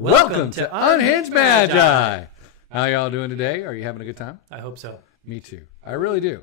Welcome to Unhinged Magi. How y'all doing today? Are you having a good time? I hope so. Me too. I really do.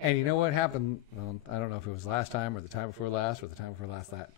And you know what happened? Well, I don't know if it was last time or the time before last or the time before last that.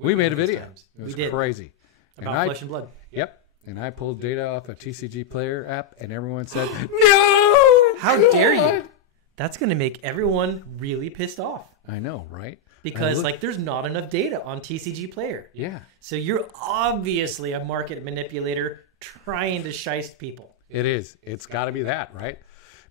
We made a video. times. It was crazy. And About I- flesh and blood. Yep. And I pulled data off a TCG player app, and everyone said, "No! How dare you? That's going to make everyone really pissed off I know, right? Because look- like there's not enough data on TCG Player. Yeah, So you're obviously a market manipulator trying to shiest people. it is. It's got to be that, right?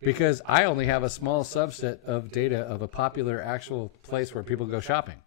Because I only have a small subset of data of a popular actual place where people go shopping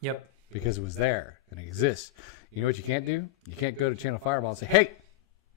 Yep. because it was there and it exists. You know what you can't do? You can't go to Channel Fireball and say, "Hey,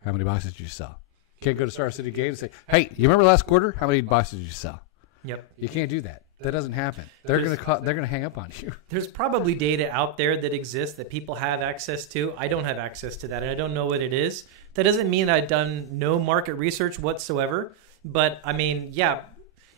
how many boxes did you sell?" You can't go to Star City Games and say, "Hey, you remember last quarter? How many boxes did you sell?" Yep. You can't do that. That doesn't happen. They're gonna call, they're gonna hang up on you. There's probably data out there that exists that people have access to. I don't have access to that and I don't know what it is. That doesn't mean I've done no market research whatsoever. But I mean, yeah,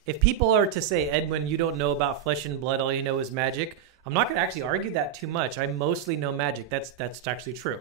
if people are to say, Edwin, you don't know about flesh and blood, all you know is magic, I'm not going to actually argue that too much. I mostly know magic. That's that's actually true.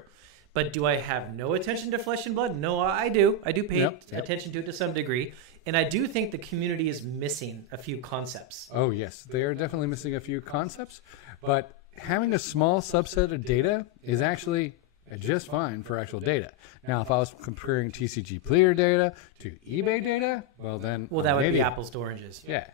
But do I have no attention to flesh and blood? No, I I do. I do pay Yep, yep. attention to it to some degree. And I do think the community is missing a few concepts. Oh yes, they are definitely missing a few concepts, but having a small subset of data is actually just fine for actual data. Now, if I was comparing TCG player data to eBay data, well then, Well, that would be apples to oranges. Yeah,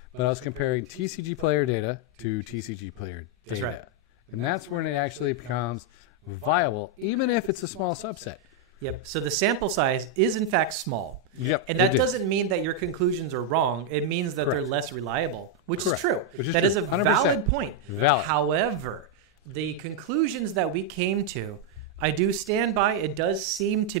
but I was comparing TCG player data to TCG player data, That's right. and that's when it actually becomes viable, even if it's a small subset. Yep. So the sample size is in fact small. Yep, And that doesn't mean that your conclusions are wrong. It means that they're less reliable, which Correct. is true. Which is That true. is a 100%. valid point. Valid. However, the conclusions that we came to, I do stand by. It does seem to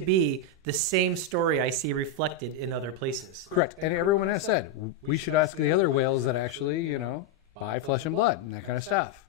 be the same story I see reflected in other places. Correct. And everyone has said we should ask the other whales that actually, you know, buy flesh and blood and that kind of stuff.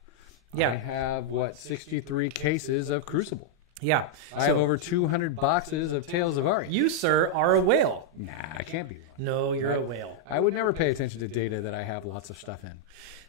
Yeah. I have what 63 cases of Crucible. Yeah. I have over 200 boxes of Tales of Aria. You, sir, are a whale. Nah, I can't be one. No, you're a whale. I would never pay attention to data that I have lots of stuff in.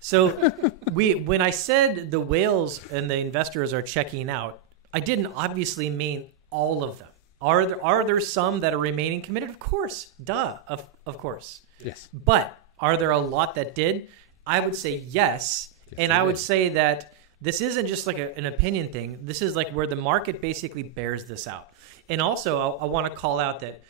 So we when I said the whales and the investors are checking out, I didn't obviously mean all of them. Are there are there some that are remaining committed? Of course. Duh. Of of course. Yes. But are there a lot that did? I would say yes. and there I would is. say that this isn't just like a, an opinion thing. This is like where the market basically bears this out. And also, I, I want to call out that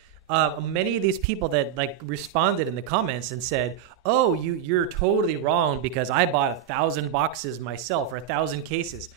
uh, many of these people that like responded in the comments and said, "Oh, you you're totally wrong because I bought a thousand boxes myself or a thousand cases."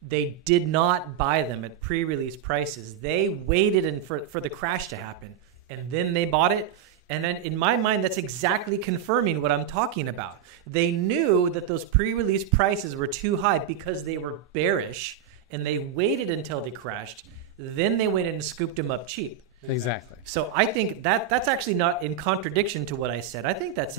They did not buy them at pre-release prices. They waited and for for the crash to happen, and then they bought it. And then in my mind, that's exactly confirming what I'm talking about. They knew that those pre release prices were too high because they were bearish and they waited until they crashed. Then they went in and scooped them up cheap. Exactly. So I think that that's actually not in contradiction to what I said. I think that's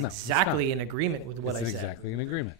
No, exactly in agreement with what it's I said. exactly in agreement.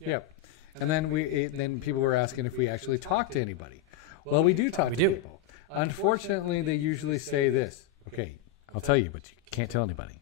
Yep. And then we eh, then people were asking if we actually talked to anybody. Well, we do talk to do. people. Unfortunately, they usually say this. Okay, I'll tell you, but you can't tell anybody.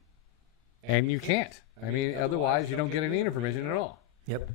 And you can't. I mean, otherwise you don't get any information at all. Yep.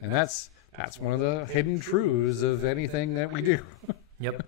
And that's that's one of the hidden truths of anything that we do. Yep.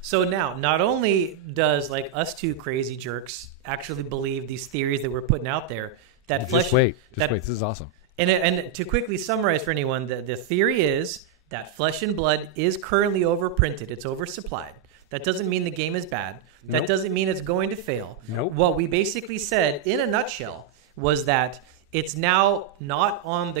So now, not only does like us two crazy jerks actually believe these theories that we're putting out there, that flesh, just wait. Just that, wait. This is awesome. And, and to quickly summarize for anyone, the, the theory is that Flesh and Blood is currently overprinted. It's oversupplied. That doesn't mean the game is bad. That Nope. doesn't mean it's going to fail. Nope. What we basically said in a nutshell was that it's now not on the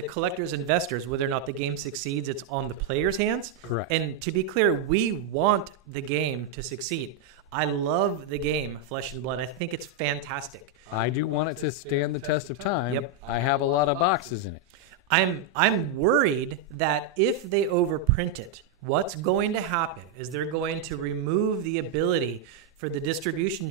collectors investors whether or not the game succeeds it's on the players hands Correct. and to be clear we want the game to succeed i love the game flesh and blood i think it's fantastic I do want it to stand the test of time. Yep. I have a lot of boxes in it. I'm I'm worried that if they overprint it, what's going to happen is they're going to remove the ability for the distribution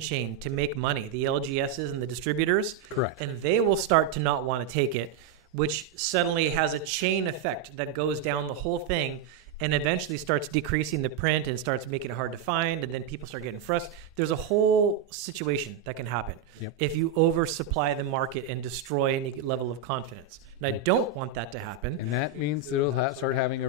chain to make money, the LGSs and the distributors. Correct. And they will start to not want to take it, which suddenly has a chain effect that goes down the whole thing. And eventually starts decreasing the print and starts making it hard to find, and then people start getting frustrated. There's a whole situation that can happen Yep. if you oversupply the market and destroy any level of confidence. And I don't want that to happen. And that means that it'll ha- start having a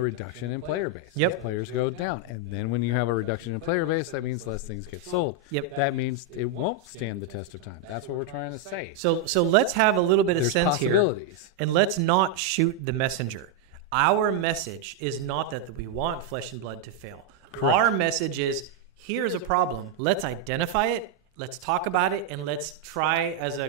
reduction in player base. Yep. Players go down. And then when you have a reduction in player base, that means less things get sold. Yep. That means it won't stand the test of time. That's what we're trying to say. So so let's have a little bit of There's sense here. And let's not shoot the messenger. Our message is not that we want flesh and blood to fail. Correct. Our message is here's a problem. Let's identify it, let's talk about it, and let's try as a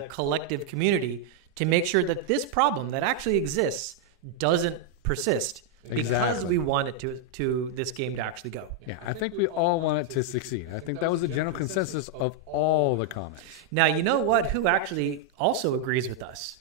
collective community to make sure that this problem that actually exists doesn't persist because Exactly. we want it to to this game to actually go. Yeah, I think we all want it to succeed. I think that was the general consensus of all the comments. Now, you know what? Who actually also agrees with us?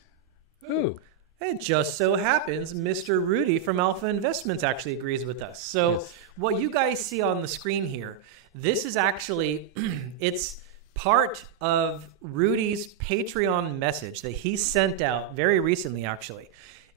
Ooh. It just so happens Mr. Rudy from Alpha Investments actually agrees with us. So Yes. what you guys see on the screen here, this is actually it's part of Rudy's Patreon message that he sent out very recently actually.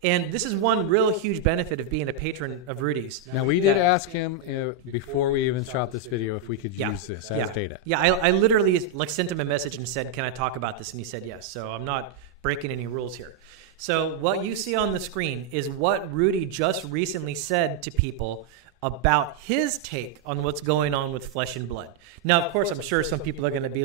And this is one real huge benefit of being a patron of Rudy's. Now we did That- ask him uh, before we even shot this video if we could Yeah. use this as yeah. data. Yeah, I, I literally like sent him a message and said, "Can I talk about this?" And he said yes. So I'm not breaking any rules here. So what you see on the screen is what Rudy just recently said to people about his take on what's going on with flesh and blood. Now, of course, I'm sure some people are going to be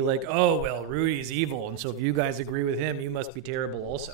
like, "Oh, well, Rudy's evil, and so if you guys agree with him, you must be terrible also."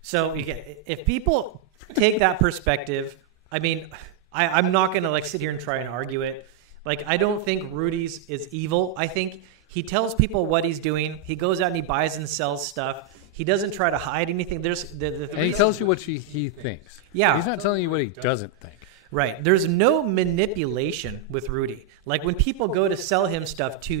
So if people take that perspective, I mean, I, I'm not going to like sit here and try and argue it. Like, I don't think Rudy's is evil. I think he tells people what he's doing. He goes out and he buys and sells stuff. He doesn't try to hide anything. There's the, the, And he tells you what he, he thinks. Yeah. He's not telling you what he doesn't think. Right. There's no manipulation with Rudy. Like when people go to sell him stuff too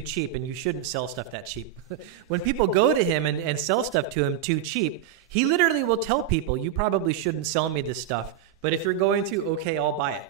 cheap, and you shouldn't sell stuff that cheap. when people go to him and, and sell stuff to him too cheap, he literally will tell people, you probably shouldn't sell me this stuff, but if you're going to, okay, I'll buy it.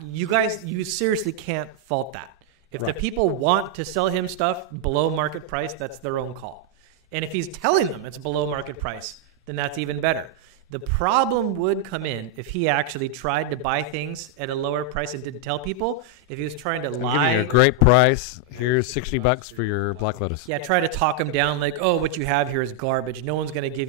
You guys, you seriously can't fault that. If the people want to sell him stuff below market price, that's their own call. And if he's telling them it's below market price, then that's even better. The problem would come in if he actually tried to buy things at a lower price and didn't tell people. If he was trying to I'm giving lie, you a great price. Here's 60 bucks for your Black Lotus. yeah, try to talk him down like, oh, what you have here is garbage. No one's going to give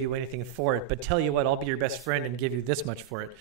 you anything for it. But tell you what, I'll be your best friend and give you this much for it.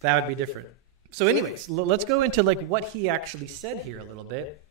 That would be different. So, anyways, l- let's go into like what he actually said here a little bit.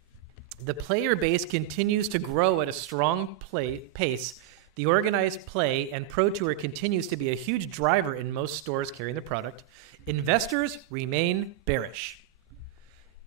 The player base continues to grow at a strong play pace. The organized play and Pro Tour continues to be a huge driver in most stores carrying the product. Investors remain bearish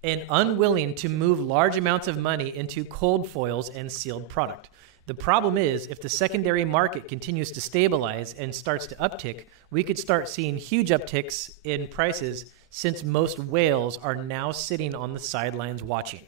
and unwilling to move large amounts of money into cold foils and sealed product. The problem is, if the secondary market continues to stabilize and starts to uptick, we could start seeing huge upticks in prices since most whales are now sitting on the sidelines watching.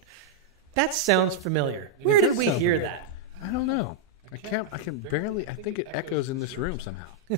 That sounds familiar. Where did we hear that? I don't know. I can't. I can barely. I think it echoes in this room somehow.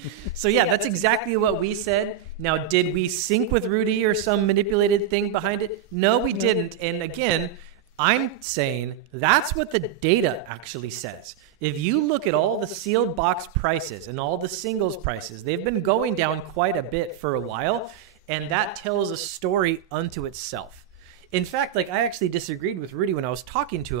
So yeah, that's exactly what we said. Now, did we sync with Rudy or some manipulated thing behind it? No, we didn't. And again, I'm saying that's what the data actually says. If you look at all the sealed box prices and all the singles prices, they've been going down quite a bit for a while, and that tells a story unto itself. In fact, like I actually disagreed with Rudy when I was talking to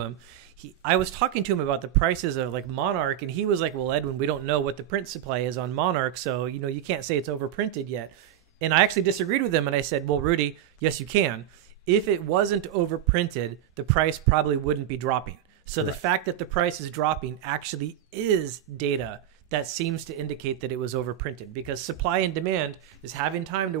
him. He, I was talking to him about the prices of like Monarch, and he was like, "Well, Edwin, we don't know what the print supply is on Monarch, so you know you can't say it's overprinted yet." And I actually disagreed with him, and I said, "Well, Rudy, yes, you can. If it wasn't overprinted, the price probably wouldn't be dropping. So the fact that the price is dropping actually is data that seems to indicate that it was overprinted because supply and demand is having time to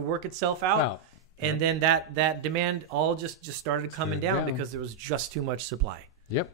work itself out." Wow. And then that that demand all just just started coming down, down. because there was just too much supply. Yep.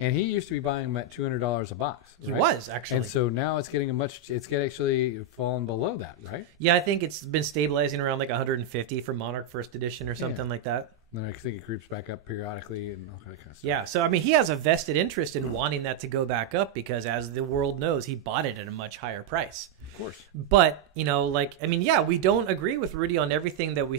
And he used to be buying them at two hundred dollars a box. He was, actually. And so now it's getting a much. It's getting actually fallen below that, right? Yeah, I think it's been stabilizing around like 150 for Monarch First Edition or something Yeah. like that. Then I think it creeps back up periodically and all that kind of stuff. Yeah, so I mean, he has a vested interest in wanting that to go back up because, as the world knows, he bought it at a much higher price. Of course. But you know, like I mean, yeah, we don't agree with Rudy on everything that we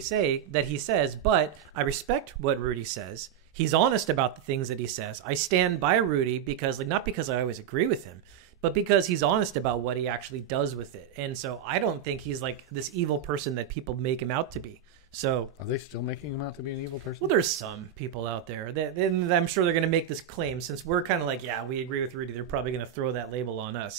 say that he says, but I respect what Rudy says. He's honest about the things that he says. I stand by Rudy because, like, not because I always agree with him, but because he's honest about what he actually does with it. And so I don't think he's like this evil person that people make him out to be. So Are they still making him out to be an evil person? Well, there's some people out there that, and I'm sure they're going to make this claim since we're kind of like, yeah, we agree with Rudy. They're probably going to throw that label on us.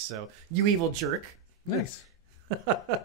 So, you evil jerk. Nice.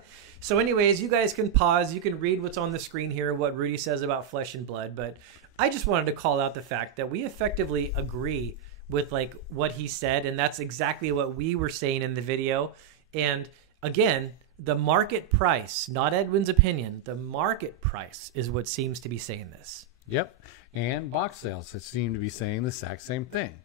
So, anyways, you guys can pause. You can read what's on the screen here, what Rudy says about flesh and blood. But I just wanted to call out the fact that we effectively agree with like what he said, and that's exactly what we were saying in the video. And again, the market price, not Edwin's opinion, the market price is what seems to be saying this. Yep. And box sales that seem to be saying the exact same thing.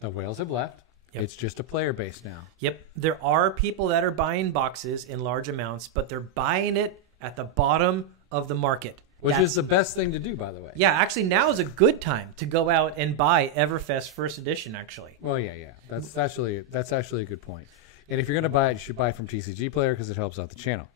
The whales have left. Yep. It's just a player base now. Yep, there are people that are buying boxes in large amounts, but they're buying it at the bottom of the market. Which That's- is the best thing to do, by the way. yeah, actually now is a good time to go out and buy Everfest first edition. Actually, Well, yeah, yeah. That's actually that's actually a good point. And if you're going to buy it, you should buy from TCG Player because it helps out the channel.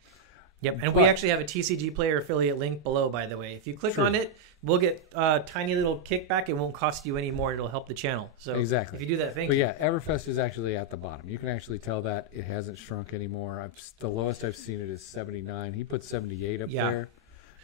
Yep, and we actually have a TCG player affiliate link below. By the way, if you click True. on it, we'll get a tiny little kickback. It won't cost you any more. It'll help the channel. So Exactly. if you do that, thank But you. yeah, Everfest is actually at the bottom. You can actually tell that it hasn't shrunk anymore. I've, the lowest I've seen it is 79. He put 78 up Yeah. there.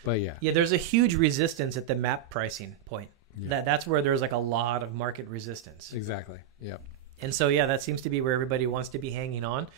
But yeah, Yeah, there's a huge resistance at the map pricing point. That that's where there's like a lot of market resistance. exactly. Yep. And so yeah, that seems to be where everybody wants to be hanging on.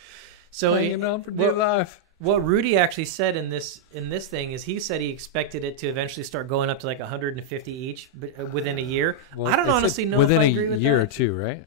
So Hanging on for dear well- life. What Rudy actually said in this in this thing is he said he expected it to eventually start going up to like 150 each but uh, within a year. Well, I don't honestly know within if I a agree with year or two, right?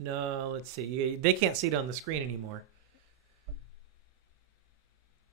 No, let's see. You- They can't see it on the screen anymore.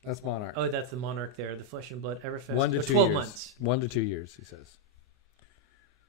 That's Monarch. Oh, that's the Monarch there, the Flesh and Blood Everfest. One to Oh, two 12 years. months. One to two years, he says.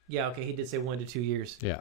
Yeah, okay, he did say 1 to 2 years. Yeah.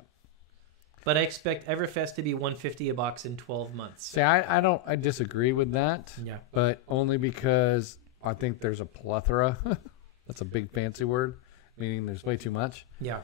But I expect Everfest to be 150 a box in 12 months. See, I, I don't, I disagree with that, Yeah. but only because I think there's a plethora. That's a big fancy word, meaning there's way too much. Yeah.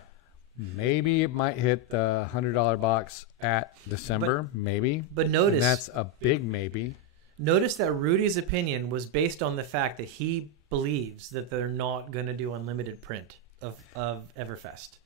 Maybe it might hit the hundred dollar box at December. maybe, But And notice that's a big maybe. Notice that Rudy's opinion was based on the fact that he believes that they're not going to do unlimited print of, of Everfest.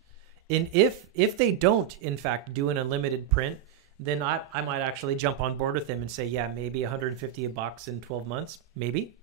And if if they don't, in fact, do an unlimited print, then I, I might actually jump on board with them and say, yeah, maybe 150 a box in 12 months, maybe.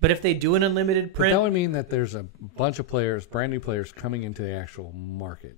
But if they do an unlimited But print, that would mean that there's a bunch of players, brand new players, coming into the actual market,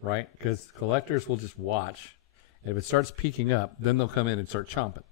right? Because collectors will just watch, and if it starts peaking up, then they'll come in and start chomping.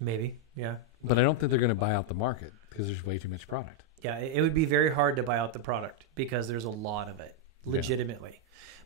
maybe, yeah. But I don't think they're going to buy out the market because there's way too much product. Yeah, it would be very hard to buy out the product because there's a lot of it, legitimately.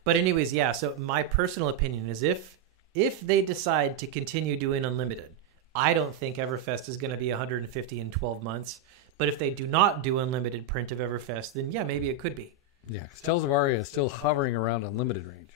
But anyways, yeah. So my personal opinion is if if they decide to continue doing unlimited, I don't think Everfest is going to be 150 in 12 months. But if they do not do unlimited print of Everfest, then yeah, maybe it could be. Yeah, because Tales of Aria is still hovering around unlimited range.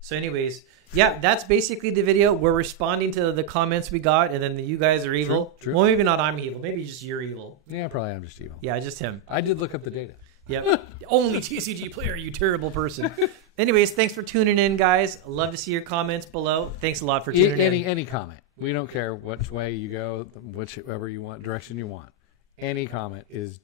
So, anyways, yeah, that's basically the video. We're responding to the comments we got, and then the, you guys are evil. true. Well, maybe not I'm evil. Maybe just you're evil. Yeah, probably I'm just evil. Yeah, just him. I did look up the data. Yep. Only TCG player, you terrible person. Anyways, thanks for tuning in, guys. Love to see your comments below. Thanks a lot for tuning any in. any comment. We don't care which way you go, whichever you want, direction you want. Any comment is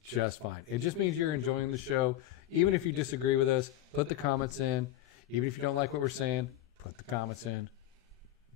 just fine. It just means you're enjoying the show. Even if you disagree with us, put the comments in. Even if you don't like what we're saying, put the comments in.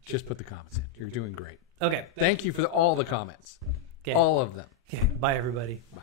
Just put the comments in. You're doing great. Okay. Thank you for the, all the comments. Okay. All of them. okay. Bye, everybody. Bye.